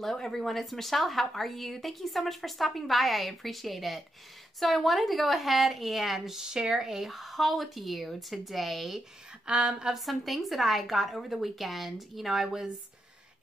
Hello everyone, it's Michelle. How are you? Thank you so much for stopping by. I appreciate it. So I wanted to go ahead and share a haul with you today um, of some things that I got over the weekend. You know, I was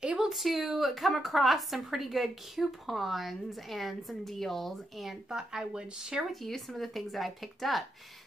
able to come across some pretty good coupons and some deals and thought I would share with you some of the things that I picked up.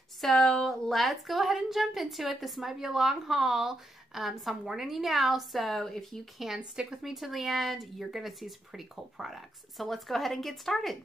So let's go ahead and jump into it. This might be a long haul. Um, so I'm warning you now. So if you can stick with me to the end, you're going to see some pretty cool products. So let's go ahead and get started.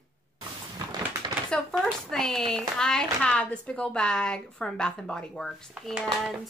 So first thing, I have this big old bag from Bath and Body Works. And,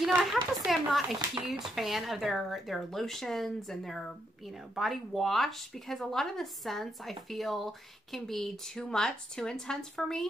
you know, I have to say I'm not a huge fan of their, their lotions and their, you know, body wash because a lot of the scents I feel can be too much, too intense for me.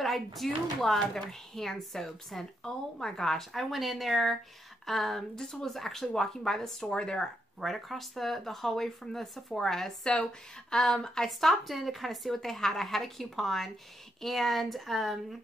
But I do love their hand soaps. And oh my gosh, I went in there, um, just was actually walking by the store. They're right across the, the hallway from the Sephora. So um, I stopped in to kind of see what they had. I had a coupon and um,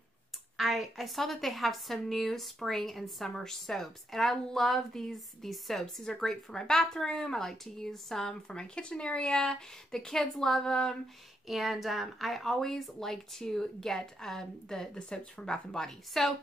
I, I saw that they have some new spring and summer soaps and I love these these soaps. These are great for my bathroom. I like to use some for my kitchen area. The kids love them and um, I always like to get um, the, the soaps from Bath & Body. So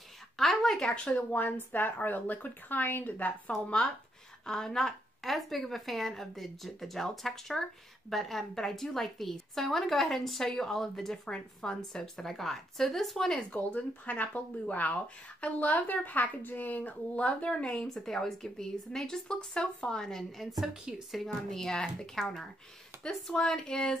I like actually the ones that are the liquid kind that foam up. Uh, not as big of a fan of the, the gel texture, but um, but I do like these. So I want to go ahead and show you all of the different fun soaps that I got. So this one is Golden Pineapple Luau. I love their packaging, love their names that they always give these, and they just look so fun and, and so cute sitting on the, uh, the counter. This one is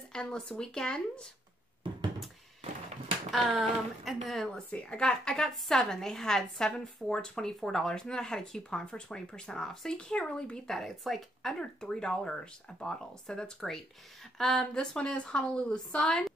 Endless Weekend. Um, and then let's see, I got, I got seven. They had seven for $24 and then I had a coupon for 20% off. So you can't really beat that. It's like under $3 a bottle. So that's great. Um, this one is Honolulu Sun.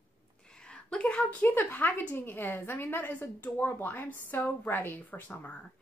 Look at how cute the packaging is. I mean, that is adorable. I am so ready for summer.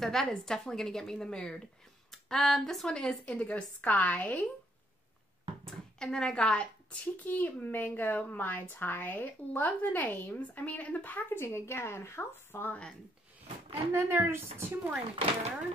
So that is definitely going to get me in the mood. Um, this one is Indigo Sky. And then I got Tiki Mango Mai Tai. Love the names. I mean, and the packaging again. How fun. And then there's two more in here.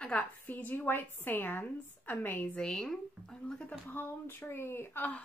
I got Fiji White Sands. Amazing. And look at the palm tree. Oh.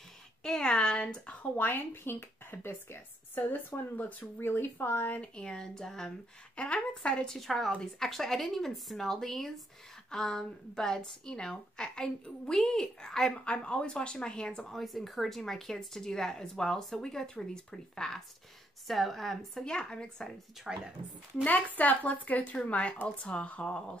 And Hawaiian Pink Hibiscus. So this one looks really fun and um, and I'm excited to try all these. Actually, I didn't even smell these. Um, but you know, I, I, we, I'm, I'm always washing my hands. I'm always encouraging my kids to do that as well. So we go through these pretty fast. So, um, so yeah, I'm excited to try those. Next up, let's go through my Ulta haul.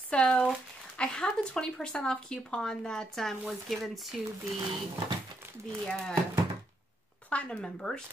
So I have the 20% off coupon that, um, was given to the, the, uh, platinum members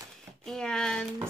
and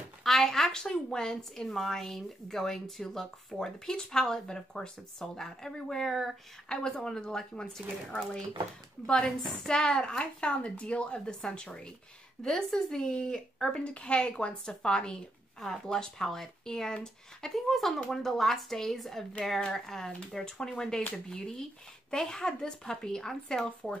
I actually went in mind going to look for the peach palette, but of course it's sold out everywhere. I wasn't one of the lucky ones to get it early, but instead I found the deal of the century. This is the Urban Decay Gwen Stefani uh, blush palette, and I think it was on the, one of the last days of their um, their 21 Days of Beauty. They had this puppy on sale for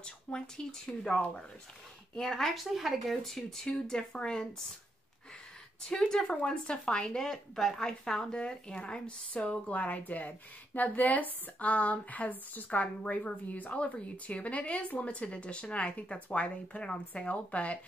$22, and I actually had to go to two different two different ones to find it, but I found it and I'm so glad I did. Now this um, has just gotten rave reviews all over YouTube and it is limited edition and I think that's why they put it on sale, but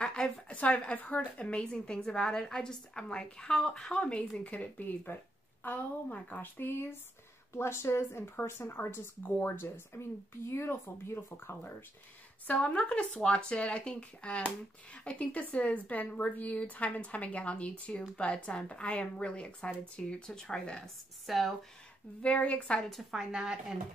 I, have so I've, I've heard amazing things about it. I just, I'm like, how, how amazing could it be? But oh my gosh, these blushes in person are just gorgeous. I mean, beautiful, beautiful colors. So I'm not going to swatch it. I think um, I think this has been reviewed time and time again on YouTube, but um, but I am really excited to to try this. So very excited to find that, and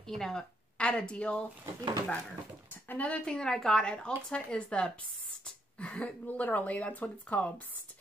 you know, at a deal, even better. Another thing that I got at Ulta is the Psst. Literally, that's what it's called. Psst.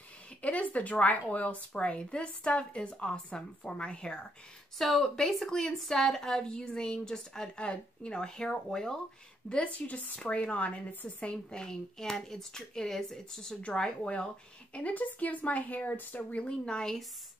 It is the dry oil spray. This stuff is awesome for my hair. So basically, instead of using just a, a you know a hair oil, this you just spray it on and it's the same thing. And it's it is it's just a dry oil and it just gives my hair just a really nice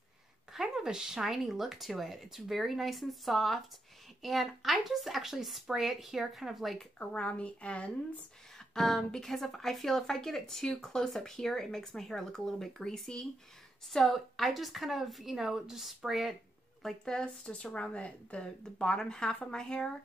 kind of a shiny look to it. It's very nice and soft. And I just actually spray it here kind of like around the ends um, because if I feel if I get it too close up here, it makes my hair look a little bit greasy. So I just kind of, you know, just spray it like this, just around the, the, the bottom half of my hair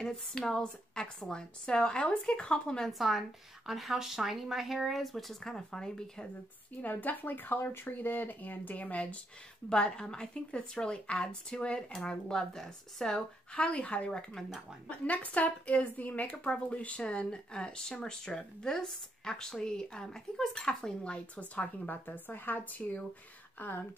and it smells excellent. So I always get compliments on on how shiny my hair is, which is kind of funny because it's, you know, definitely color treated and damaged, but um, I think this really adds to it and I love this. So highly, highly recommend that one. Next up is the Makeup Revolution uh, Shimmer Strip. This actually, um, I think it was Kathleen Lights was talking about this, so I had to, um,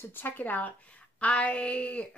to check it out. I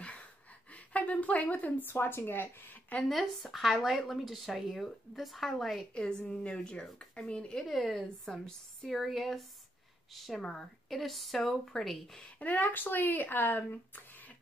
have been playing with and swatching it and this highlight, let me just show you. This highlight is no joke. I mean, it is some serious shimmer. It is so pretty. And it actually, um,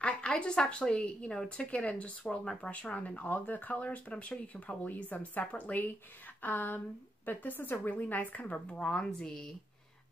I, I just actually, you know, took it and just swirled my brush around in all the colors, but I'm sure you can probably use them separately. Um, but this is a really nice kind of a bronzy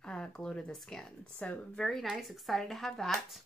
uh, glow to the skin. So very nice. Excited to have that.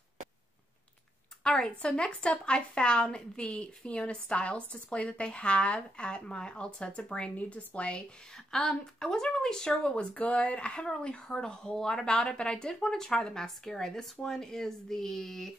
All right, so next up I found the Fiona Stiles display that they have at my Ulta. It's a brand new display. Um, I wasn't really sure what was good. I haven't really heard a whole lot about it, but I did want to try the mascara. This one is the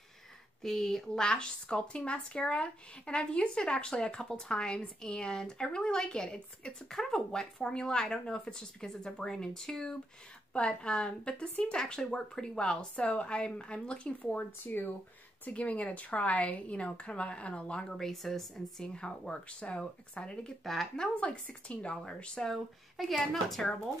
the Lash Sculpting Mascara, and I've used it actually a couple times, and I really like it. It's it's kind of a wet formula. I don't know if it's just because it's a brand new tube, but um, but this seemed to actually work pretty well. So I'm I'm looking forward to to giving it a try, you know, kind of on a longer basis and seeing how it works. So excited to get that. And that was like $16. So again, not terrible.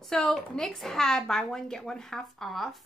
So NYX had buy one, get one half off.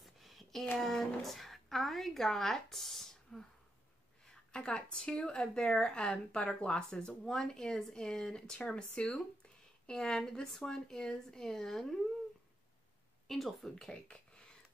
And I got, I got two of their um, butter glosses. One is in tiramisu and this one is in angel food cake.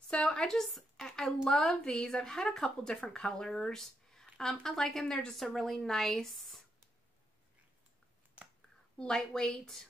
So I just, I love these. I've had a couple different colors. Um, I like them. They're just a really nice, lightweight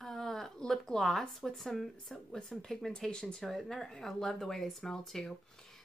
uh, lip gloss with some, so, with some pigmentation to it. And I love the way they smell too.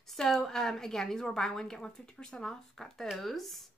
So um, again, these were buy one, get one 50% off. Got those.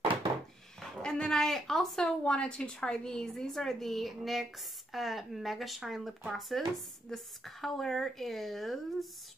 And then I also wanted to try these. These are the NYX uh, Mega Shine Lip Glosses. This color is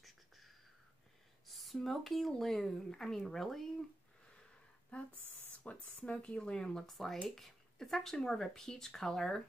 Smokey Loon. I mean, really? That's what Smokey Loon looks like. It's actually more of a peach color,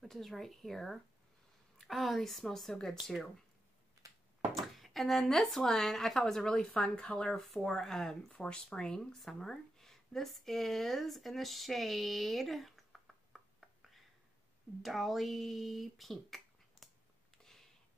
which is right here. Oh, these smell so good too. And then this one I thought was a really fun color for um, for spring, summer. This is in the shade Dolly Pink.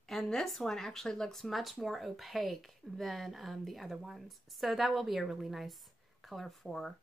And this one actually looks much more opaque than um, the other ones. So that will be a really nice color for,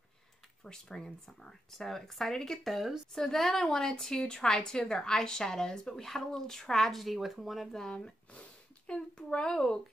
for spring and summer. So excited to get those. So then I wanted to try two of their eyeshadows, but we had a little tragedy with one of them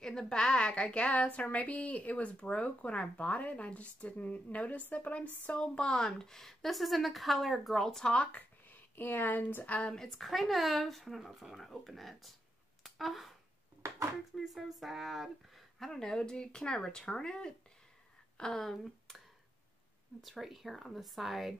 in the bag, I guess. Or maybe it was broke when I bought it and I just didn't notice it. But I'm so bummed. This is in the color Girl Talk. And um, it's kind of, I don't know if I want to open it. Oh, it makes me so sad. I don't know. Do Can I return it? Um, It's right here on the side.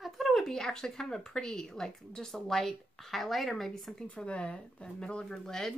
I thought it would be actually kind of a pretty, like, just a light highlight or maybe something for the, the middle of your lid.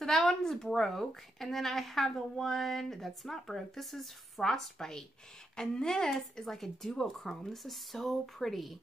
So that one's broke. And then I have the one that's not broke. This is Frostbite. And this is like a duochrome. This is so pretty.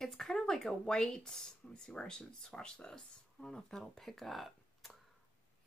It's kind of like a white. Let me see where I should swatch this. I don't know if that'll pick up.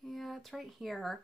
Yeah, it's right here.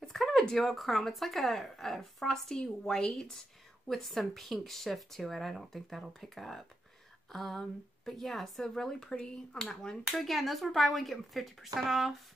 It's kind of a duochrome. It's like a, a frosty white with some pink shift to it. I don't think that'll pick up. Um, but yeah, so really pretty on that one. So again, those were buy one, get 50% off.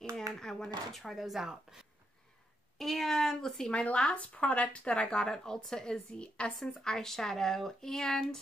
And I wanted to try those out. And let's see, my last product that I got at Ulta is the Essence eyeshadow. And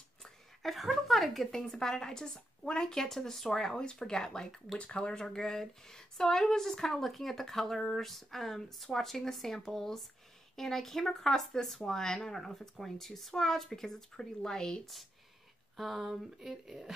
I've heard a lot of good things about it. I just, when I get to the store, I always forget like which colors are good. So I was just kind of looking at the colors, um, swatching the samples. And I came across this one. I don't know if it's going to swatch because it's pretty light. Um, it, it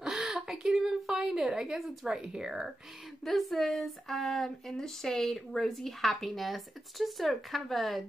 I can't even find it. I guess it's right here. This is um, in the shade Rosy Happiness. It's just a kind of a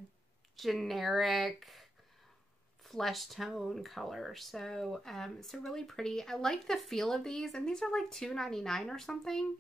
generic flesh tone color. So um, it's a really pretty. I like the feel of these, and these are like $2.99 or something.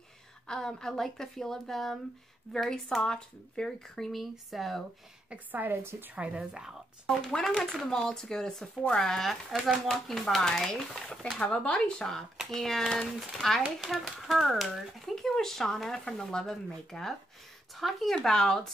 Um, I like the feel of them. Very soft, very creamy. So excited to try those out. When I went to the mall to go to Sephora, as I'm walking by, they have a body shop. And I have heard, I think it was Shauna from The Love of Makeup, talking about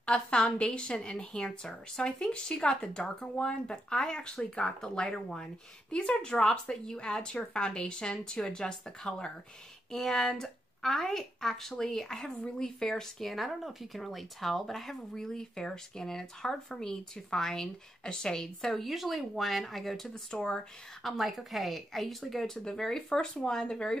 a foundation enhancer. So I think she got the darker one, but I actually got the lighter one. These are drops that you add to your foundation to adjust the color. And I actually, I have really fair skin. I don't know if you can really tell, but I have really fair skin and it's hard for me to find a shade. So usually when I go to the store, I'm like, okay, I usually go to the very first one, the very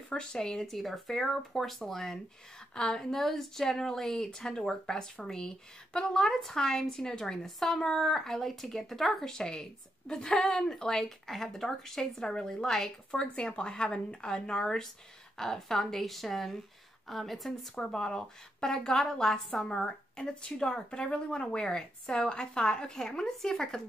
first shade. It's either fair or porcelain. Uh, and those generally tend to work best for me. But a lot of times, you know, during the summer, I like to get the darker shades. But then, like, I have the darker shades that I really like. For example, I have a, a NARS uh, foundation. Um, it's in the square bottle, but I got it last summer and it's too dark, but I really want to wear it. So I thought, okay, I'm going to see if I could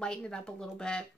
lighten it up a little bit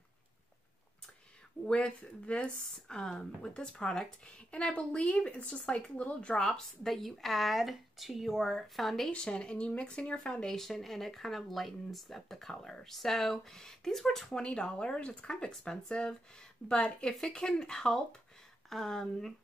with this um, with this product. And I believe it's just like little drops that you add to your foundation and you mix in your foundation and it kind of lightens up the color. So these were $20 it's kind of expensive but if it can help um,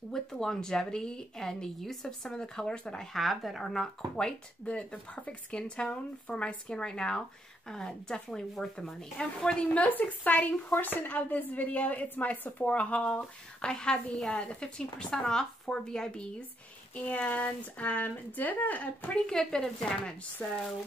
with the longevity and the use of some of the colors that I have that are not quite the, the perfect skin tone for my skin right now, uh, definitely worth the money. And for the most exciting portion of this video, it's my Sephora haul. I had the uh, the 15% off for VIBs and um, did a, a pretty good bit of damage. So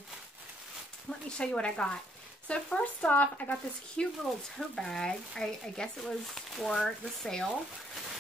let me show you what I got. So first off, I got this cute little tote bag. I, I guess it was for the sale.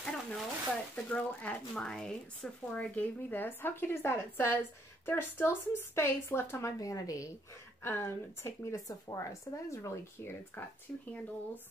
I don't know, but the girl at my Sephora gave me this. How cute is that? It says, there's still some space left on my vanity. Um, take me to Sephora. So that is really cute. It's got two handles.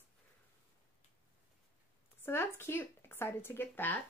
So that's cute. Excited to get that.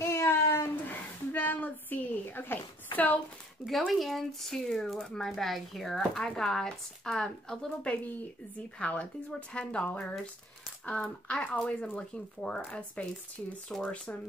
And then let's see. Okay, so going into my bag here, I got um, a little baby Z palette. These were $10. Um, I always am looking for a space to store some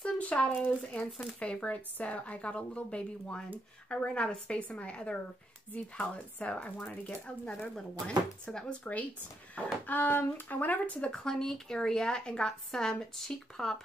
some shadows and some favorites. So I got a little baby one. I ran out of space in my other Z palette, so I wanted to get another little one. So that was great. Um, I went over to the Clinique area and got some Cheek Pop,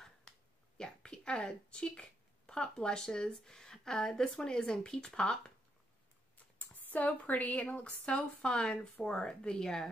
yeah, uh, Cheek Pop blushes. Uh, this one is in Peach Pop so pretty and it looks so fun for the uh,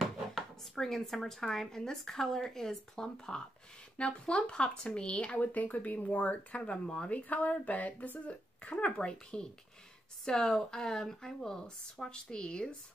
spring and summertime. And this color is Plum Pop. Now Plum Pop to me, I would think would be more kind of a mauve color, but this is a, kind of a bright pink. So um, I will swatch these.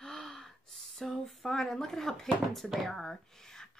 so fun. And look at how pigmented they are.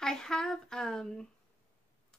I have, um,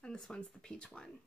and this one's the peach one.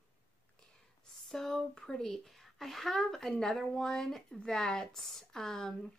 So pretty. I have another one that um,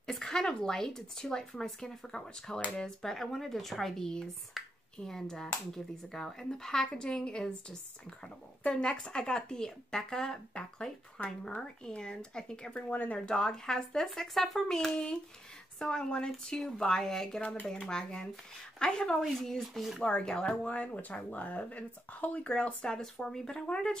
is kind of light. It's too light for my skin. I forgot which color it is, but I wanted to try these and uh, and give these a go. And the packaging is just incredible. So next I got the Becca Backlight Primer and I think everyone and their dog has this except for me. So I wanted to buy it, get on the bandwagon. I have always used the Laura Geller one, which I love, and it's holy grail status for me, but I wanted to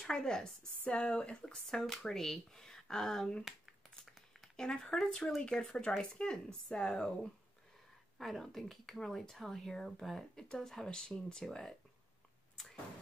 try this. So it looks so pretty. Um, and I've heard it's really good for dry skin, so I don't think you can really tell here, but it does have a sheen to it.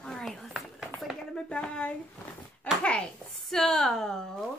All right, let's see what else I get in my bag. Okay, so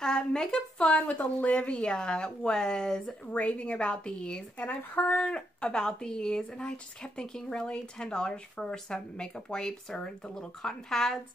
uh, Makeup Fun with Olivia was raving about these, and I've heard about these, and I just kept thinking, really, $10 for some makeup wipes or the little cotton pads.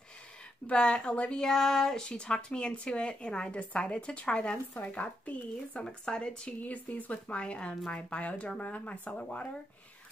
But Olivia, she talked me into it, and I decided to try them, so I got these. I'm excited to use these with my um, my Bioderma micellar water.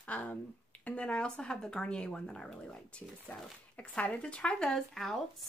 Um, and then I also have the Garnier one that I really like too, so excited to try those out.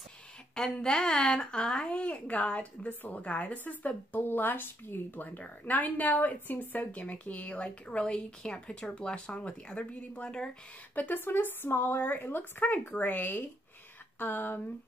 And then I got this little guy. This is the Blush Beauty Blender. Now I know it seems so gimmicky, like really you can't put your blush on with the other beauty blender, but this one is smaller. It looks kind of gray, um,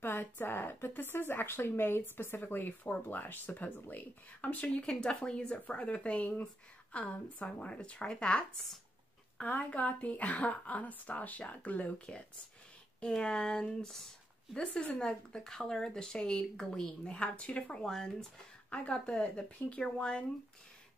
but uh, but this is actually made specifically for blush, supposedly. I'm sure you can definitely use it for other things, um, so I wanted to try that. I got the Anastasia Glow Kit. And this is in the, the color, the shade Gleam. They have two different ones. I got the, the pinkier one.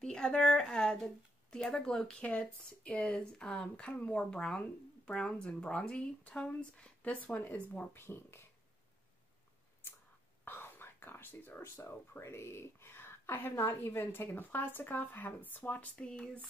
The other, uh, the, the other glow kit is um, kind of more brown, browns and bronzy tones. This one is more pink. Oh my gosh, these are so pretty. I have not even taken the plastic off. I haven't swatched these,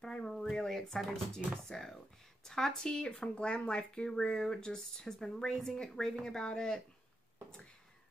but I'm really excited to do so. Tati from Glam Life Guru just has been raising it, raving about it.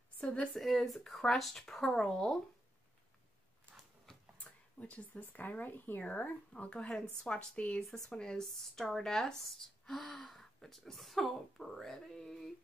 So this is Crushed Pearl, which is this guy right here. I'll go ahead and swatch these. This one is Stardust, which is so pretty.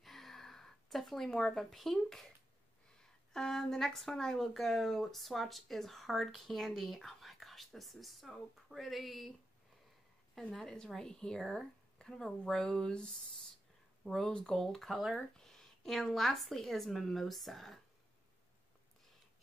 Definitely more of a pink. Um, the next one I will go swatch is Hard Candy. Oh my gosh, this is so pretty and that is right here kind of a rose rose gold color and lastly is mimosa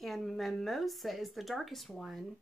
and mimosa is the darkest one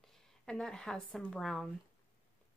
and that has some brown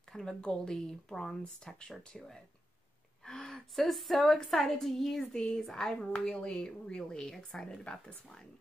kind of a goldy bronze texture to it so so excited to use these i'm really really excited about this one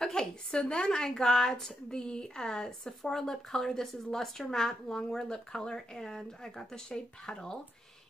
Okay, so then I got the uh, Sephora lip color. This is Luster Matte Longwear lip color, and I got the shade Petal.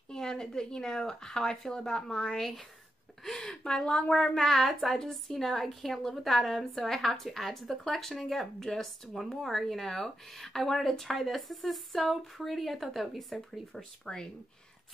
And the, you know how I feel about my my longwear mats. I just, you know, I can't live without them, so I have to add to the collection and get just one more, you know. I wanted to try this. This is so pretty. I thought that would be so pretty for spring.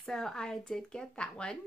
So I did get that one.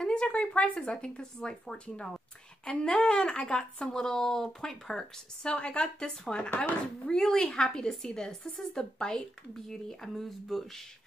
And these are great prices. I think this is like $14. And then I got some little point perks. So I got this one. I was really happy to see this. This is the Bite Beauty Amuse Bouche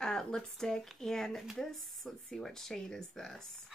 uh, lipstick. And this, let's see what shade is this.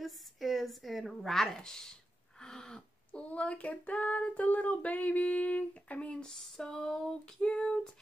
This is in Radish. Look at that. It's a little baby. I mean, so cute.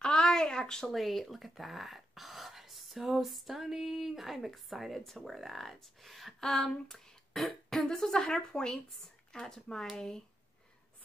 I actually, look at that. Oh, so stunning. I'm excited to wear that. Um, this was 100 points at my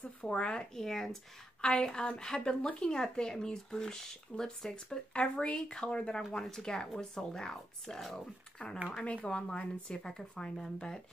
Sephora and I um, had been looking at the Amuse Bouche lipsticks, but every color that I wanted to get was sold out. So, I don't know. I may go online and see if I could find them, but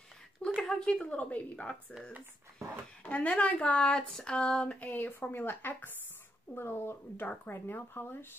look at how cute the little baby box is. And then I got um, a Formula X little dark red nail polish.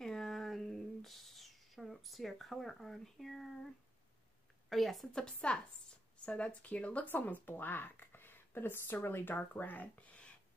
And I don't see a color on here. Oh yes, it's Obsessed. So that's cute. It looks almost black, but it's just a really dark red.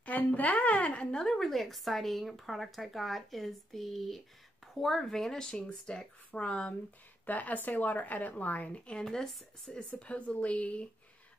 And then another really exciting product I got is the Pore Vanishing Stick from the Estee Lauder Edit line. And this is supposedly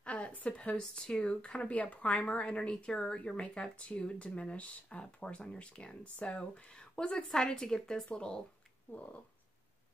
uh, supposed to kind of be a primer underneath your, your makeup to diminish uh, pores on your skin. So was excited to get this little, little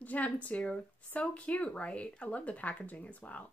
gem too. So cute, right? I love the packaging as well.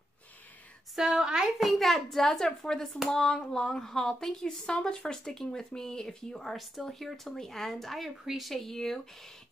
So I think that does it for this long, long haul. Thank you so much for sticking with me. If you are still here till the end, I appreciate you.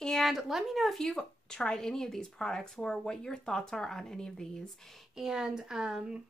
And let me know if you've tried any of these products or what your thoughts are on any of these. And um,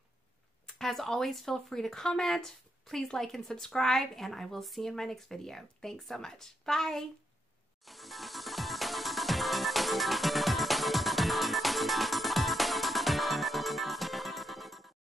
as always, feel free to comment. Please like and subscribe, and I will see you in my next video. Thanks so much. Bye.